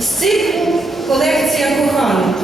З циклу колекція коханок.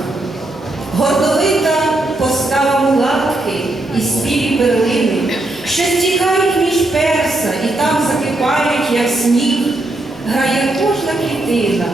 Гордовита постава мулатки і співі перлини, що стікають між перса і там закипають, як сніг, грає кожна клітина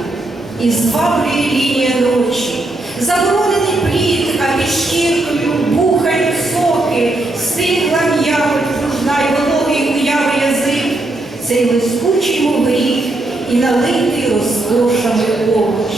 і зваблює лінія ночі. Заборонений плід, а під шкіркою бухають соки, стигла м'явить кружна й вологий уяви язик, цей лискучий мов гріх і налитий розкошами овоч.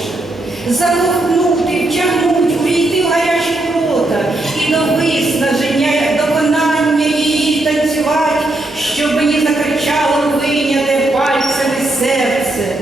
Заковнути, втягнуть, увійти в гарячі рота і до виснаження, доконання її танцювати, щоб мені закричало вийняте пальцями серце.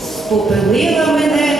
Спопелила мене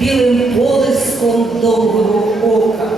білим полиском довгого ока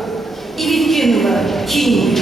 і відкинула тінню,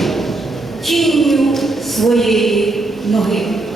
тінню своєї ноги.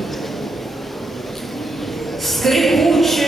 Скрипуче,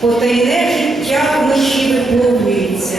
потайне життя вночі виповнюється,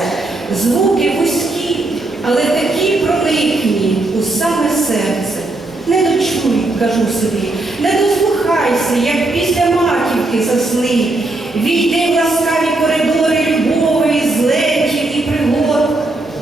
звуки вузькі, але такі проникні у саме серце. Не дочуй, кажу собі, не дослухайся, як після маківки засни. Війди в ласкаві коридори любові, злетів і пригод,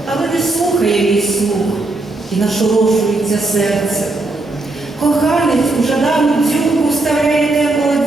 але не слухає мій слух і нашорошується серце. Коханець у жадану дзюрку вставляє теплого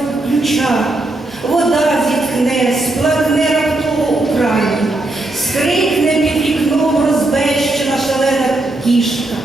кішка.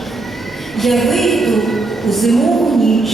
Я вийду у зимову ніч,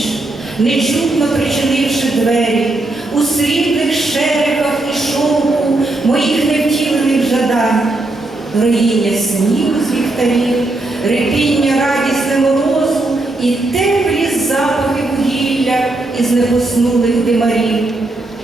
нечутно причинивши двері, у срібних шерехах і шовку моїх невтілених жадань, роїння снігу з ліхтарів, репіння радісне морозу і теплі запахи вугілля із непоснулих димарів,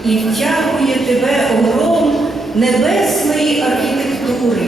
і втягує тебе огром небесної архітектури,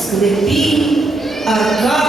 склепінь, аркад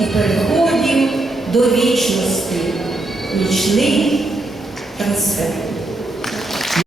і переходів до вічності, нічний трансфер.